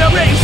generation.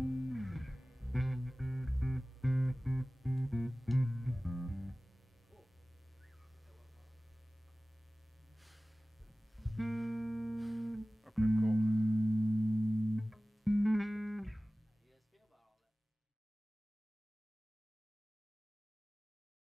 Mm-hmm.